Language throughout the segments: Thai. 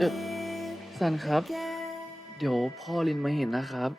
เดี๋ยวซันครับ เดี๋ยวพ่อลินมาเห็นนะครับ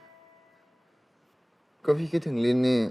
ก็พี่คิดถึงลินนี่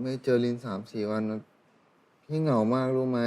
ไม่เจอลินสามสี่วันนะพี่เหงามากรู้ไหม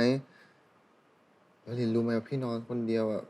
แล้วลินรู้ไหมว่าพี่นอนคนเดียวอะ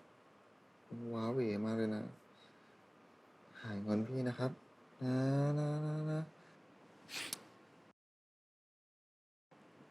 ว้าเหวมากเลยนะ หายงอนพี่นะครับ นะนะนะนะ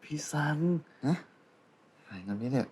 พี่ซันนะหายงอนพี่เถอะ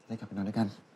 จะได้กลับไปนอนด้วยกันอืม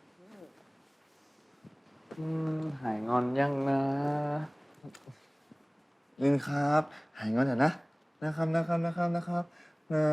หายงอนยังนะ ลินครับ หายงอนเถอะนะ นะครับนะครับนะครับนะครับนะ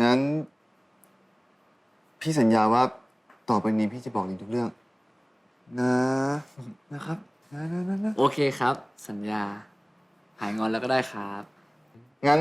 งั้น พี่สัญญาว่าต่อไปนี้พี่จะบอกลินทุกเรื่อง นะนะครับนะนะนะนะโอเคครับ สัญญา หายงอนแล้วก็ได้ครับ งั้น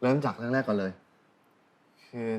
เริ่มจากเรื่องแรกก่อนเลย คือ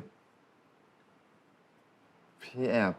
พี่แอบ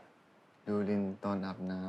ดูลินตอนอาบน้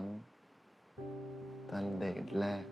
ำตอนเด็กแรก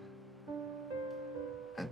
เอ่อ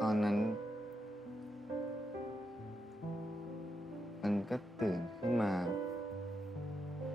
ตอนนั้น มันก็ตื่นขึ้นมา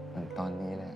เหมือนตอนนี้แหละ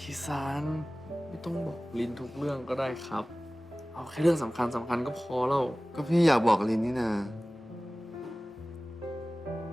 พี่ซันไม่ต้องบอกลินทุกเรื่องก็ได้ครับ เอาแค่เรื่องสำคัญสำคัญก็พอแล้ว ก็พี่อยากบอกลินนี่นา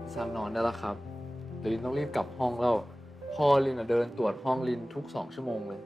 พี่ซันนอนได้แล้วครับเดี๋ยวลินต้องรีบกลับห้องแล้ว พ่อลินอะเดินตรวจห้องลินทุกสองชั่วโมงเลย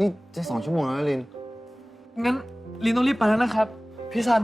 นี่จะสองชั่วโมงแล้วนะลิน งั้นลินต้องรีบไปแล้วนะครับ พี่ซัน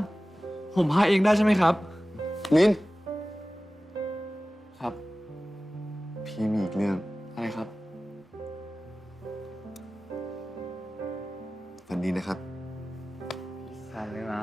ผมพาเองได้ใช่ไหมครับ ลิน ครับ พี่มีอีกเรื่อง อะไรครับ ฝันดีนะครับ พี่ซันเนี่ยนะ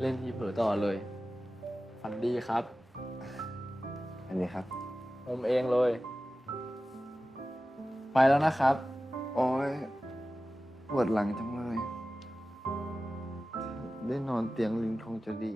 เล่นทีเผลอตลอดเลย ฝันดีครับฝั นดีครับ ผมเองเลย ไปแล้วนะครับ โอ้ยปวดหลังจังเลย ได้นอนเตียงลินคงจะดี